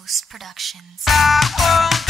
Post Productions.